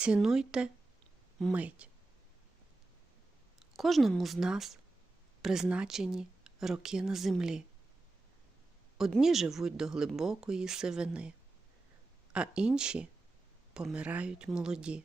Цінуйте мить. Кожному з нас призначені роки на землі. Одні живуть до глибокої сивини, а інші помирають молоді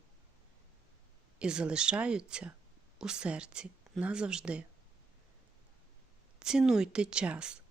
і залишаються у серці назавжди. Цінуйте час,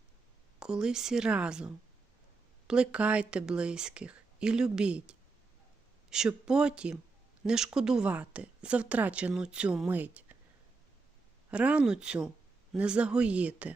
коли всі разом, плекайте близьких і любіть, щоб потім не шкодувати за втрачену цю мить. Рану цю не загоїти,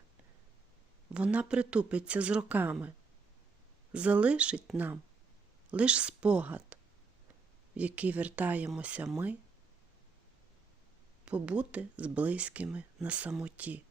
вона притупиться з роками, залишить нам лиш спогад, в який вертаємося ми, побути з близькими на самоті.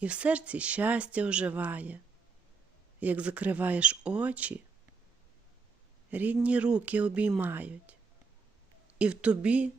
І в серці щастя оживає, як закриваєш очі, рідні руки обіймають, і в тобі,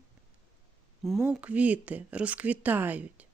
мов квіти, розквітають.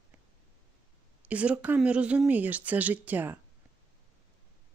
І з роками розумієш це життя.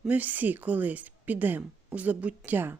Ми всі колись підемо у забуття.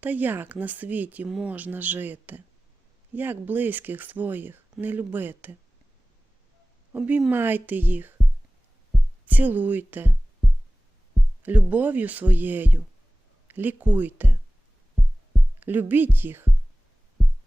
Та як на світі можна жити, як близьких своїх не любити? Обіймайте їх, цілуйте, любов'ю своєю лікуйте, любіть їх,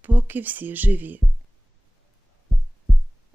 поки всі живі,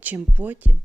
чим потім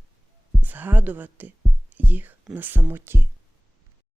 згадувати їх на самоті.